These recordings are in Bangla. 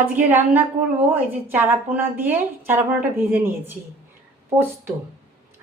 আজকে রান্না করব এই যে চারাপোনা দিয়ে, চারাপোনাটা ভেজে নিয়েছি, পোস্ত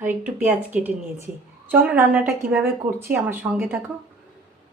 আর একটু পেঁয়াজ কেটে নিয়েছি। চলো রান্নাটা কীভাবে করছি, আমার সঙ্গে থাকো,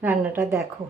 রান্নাটা দেখো।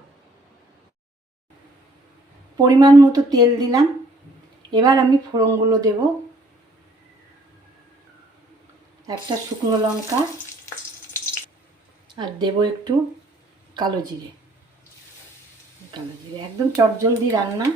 পরিমাণ মতো তেল দিলাম, এবার আমি ফোড়নগুলো দেব। একটা শুকনো লঙ্কা আর দেব একটু কালো জিরে। কালো জিরে, একদম চটজলদি রান্না।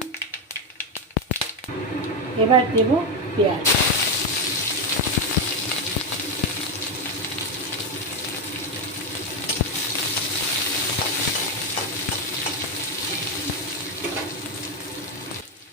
এবার দেব পেঁয়াজ।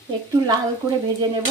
একটু লাল করে ভেজে নেব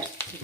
আসছি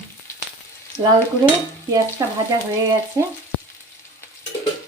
লাল করে পেঁয়াজটা ভাজা হয়ে গেছে।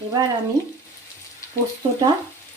এবার আমি পোস্তটা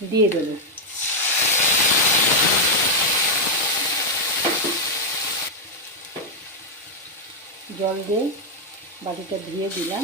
দিয়ে দেবো। জল দিয়ে বাটিটা ধুয়ে দিলাম।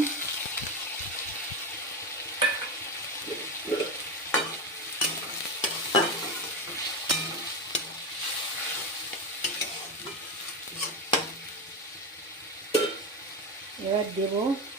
এবার দেব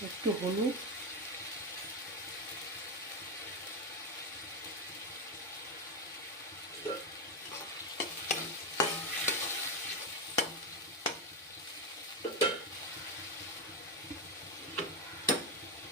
একটু হলুদ।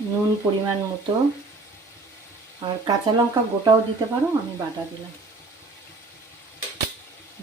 নুন পরিমাণ মতো। আর কাঁচা লঙ্কা গোটাও দিতে পারো, আমি বাটা দিলাম।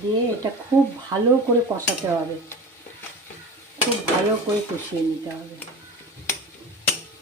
দিয়ে এটা খুব ভালো করে কষাতে হবে। খুব ভালো করে কষিয়ে নিতে হবে।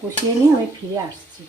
কষিয়ে নিয়ে আমি ফিরে আসছি।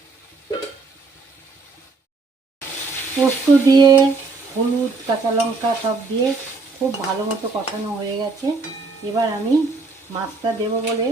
পোস্ত দিয়ে, হলুদ, কাঁচা লঙ্কা সব দিয়ে খুব ভালো মতো কষানো হয়ে গেছে। এবার আমি মাছটা দেবো বলে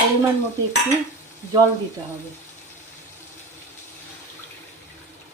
পরিমাণ মতো একটু জল দিতে হবে।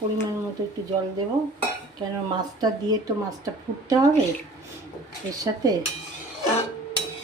পরিমাণ মতো একটু জল দেব। কেন মাছটা দিয়ে তো মাছটা ফুটতে হবে। এর সাথে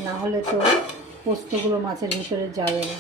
না হলে তো পোস্তগুলো মাছের ভিতরে যাবে না।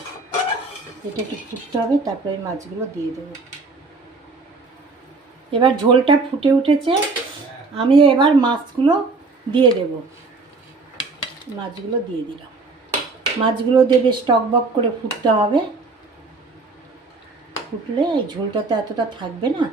এটা একটু ফুটতে হবে, তারপরে মাছগুলো দিয়ে দেবো। এবার ঝোলটা ফুটে উঠেছে। আমি এবার মাছগুলো দিয়ে দেব। মাছগুলো দিয়ে দিলাম। মাছগুলো দিয়ে বেশ টকবক করে ফুটতে হবে। ফুটলে এই ঝোলটাতে এতটা থাকবে না,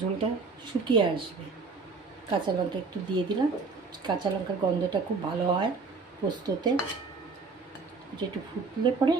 ঝোলটা শুকিয়ে আসবে। কাঁচা লঙ্কা একটু দিয়ে দিলাম। কাঁচা লঙ্কার গন্ধটা খুব ভালো হয় পোস্ততে। একটু ফুটলে পরে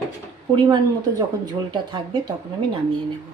পরিমাণ মতো যখন ঝোলটা থাকবে তখন আমি নামিয়ে নেব।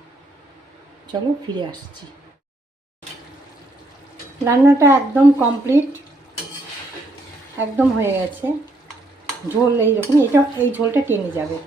চলো ফিরে আসছি। রান্নাটা একদম কমপ্লিট, একদম হয়ে গেছে। ঝোল এইরকম এটা, এই ঝোলটা টেনে যাবে,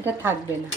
এটা থাকবে না।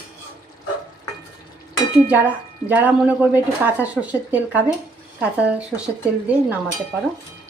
একটু যারা যারা মনে করবে একটু কাঁচা সর্ষের তেল খাবে, কাঁচা সর্ষের তেল দিয়ে নামাতে পারো।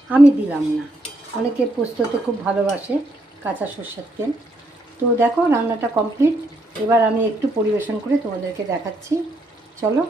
আমি দিলাম না। অনেকে পোস্ততে খুব ভালোবাসে কাঁচা সর্ষের তেল। তো দেখো, রান্নাটা কমপ্লিট। এবার আমি একটু পরিবেশন করে তোমাদেরকে দেখাচ্ছি। চলো।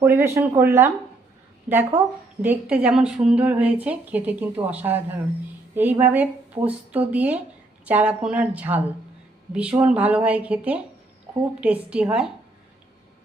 পরিবেশন করলাম। দেখো, দেখতে যেমন সুন্দর হয়েছে, খেতে কিন্তু অসাধারণ। এইভাবে পোস্ত দিয়ে চারাপোনার ঝাল। ভীষণ ভালো হয় খেতে, খুব টেস্টি হয়।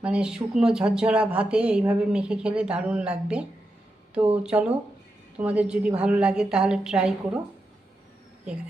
মানে শুকনো ঝরঝরা ভাতে এইভাবে মেখে খেলে দারুণ লাগবে। তো চলো, তোমাদের যদি ভালো লাগে তাহলে ট্রাই করো।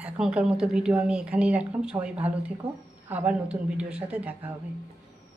এখনকার মতো ভিডিও আমি এখানেই রাখলাম। সবাই ভালো থেকো। আবার নতুন ভিডিওর সাথে দেখা হবে।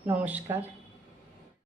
নমস্কার।